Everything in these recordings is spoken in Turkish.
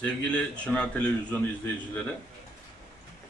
Sevgili Çınar Televizyonu izleyicileri,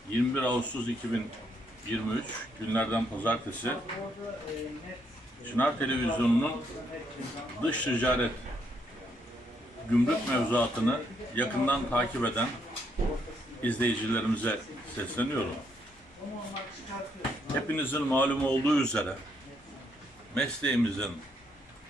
21 Ağustos 2023 günlerden pazartesi Çınar Televizyonu'nun dış ticaret gümrük mevzuatını yakından takip eden izleyicilerimize sesleniyorum. Hepinizin malum olduğu üzere mesleğimizin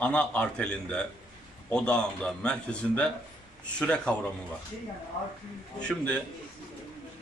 ana artelinde, odağında, merkezinde süre kavramı var. Şimdi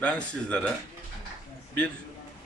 ben sizlere bir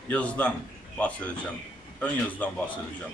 yazıdan bahsedeceğim. Ön yazıdan bahsedeceğim.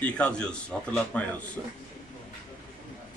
İkaz yazısı, hatırlatma yazısı.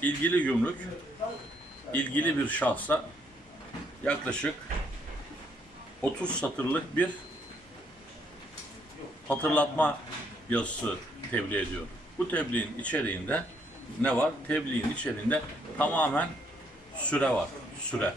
İlgili gümrük, ilgili bir şahsa yaklaşık 30 satırlık bir hatırlatma yazısı tebliğ ediyor. Bu tebliğin içeriğinde ne var? Tebliğin içeriğinde tamamen süre var. Süre.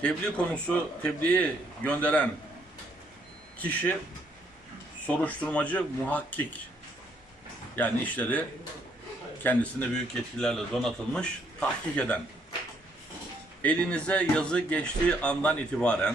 Tebliğ konusu, tebliği gönderen kişi soruşturmacı muhakkik. Yani işleri kendisine büyük yetkilerle donatılmış tahkik eden. Elinize yazı geçtiği andan itibaren,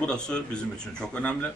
burası bizim için çok önemli.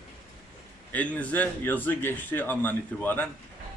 Elinize yazı geçtiği andan itibaren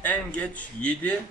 en geç 7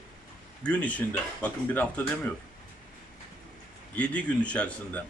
gün içinde, bakın bir hafta demiyor, 7 gün içerisinde,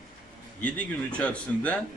7 gün içerisinde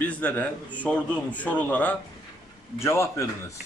bizlere sorduğum sorulara cevap veriniz.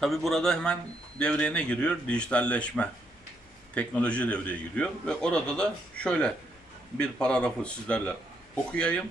Tabi burada hemen devreye ne giriyor? Dijitalleşme. Teknoloji devreye giriyor ve orada da şöyle bir paragrafı sizlerle okuyayım.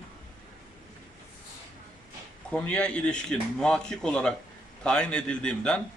Konuya ilişkin muhakkik olarak tayin edildiğimden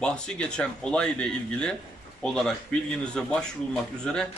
bahsi geçen olay ile ilgili olarak bilginize başvurulmak üzere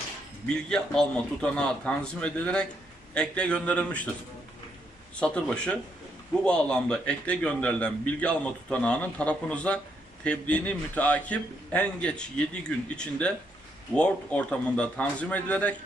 bilgi alma tutanağı tanzim edilerek ekle gönderilmiştir. Satır başı bu bağlamda ekle gönderilen bilgi alma tutanağının tarafınıza tebliğini müteakip en geç 7 gün içinde Word ortamında tanzim edilerek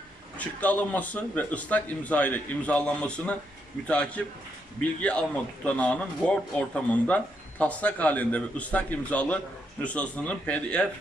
çıktı alınması ve ıslak imza ile imzalanmasını müteakip bilgi alma tutanağının Word ortamında taslak halinde ve ıslak imzalı nüshasının PDF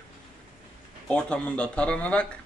ortamında taranarak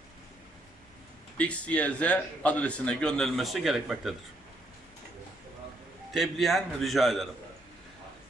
XYZ adresine gönderilmesi gerekmektedir. Tebliğen rica ederim.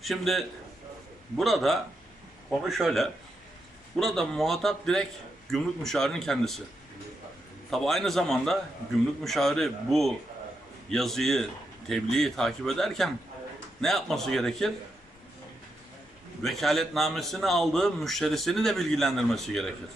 Şimdi burada konu şöyle. Burada muhatap direkt gümrük müşavirinin kendisi. Tabi aynı zamanda gümrük müşaviri bu yazıyı, tebliği takip ederken ne yapması gerekir? Vekaletnamesini aldığı müşterisini de bilgilendirmesi gerekir.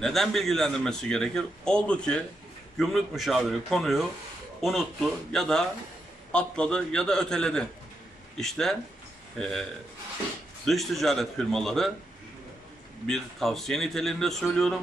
Neden bilgilendirmesi gerekir? Oldu ki gümrük müşaviri konuyu unuttu ya da atladı ya da öteledi. İşte eee, dış ticaret firmaları bir tavsiye niteliğinde söylüyorum.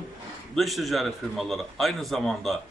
Dış ticaret firmaları aynı zamanda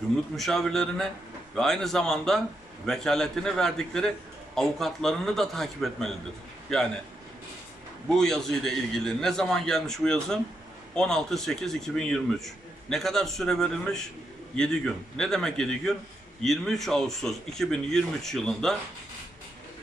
gümrük müşavirlerine ve aynı zamanda vekaletini verdikleri avukatlarını da takip etmelidir. Yani bu yazıyla ilgili ne zaman gelmiş bu yazım? 16.8.2023. Ne kadar süre verilmiş? 7 gün. Ne demek 7 gün? 23 Ağustos 2023 yılında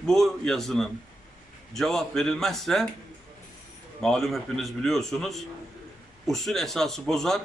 bu yazının cevap verilmezse malum hepiniz biliyorsunuz usul esası bozar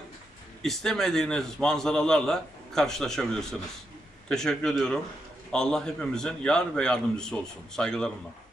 istemediğiniz manzaralarla karşılaşabilirsiniz. Teşekkür ediyorum. Allah hepimizin yar ve yardımcısı olsun. Saygılarımla.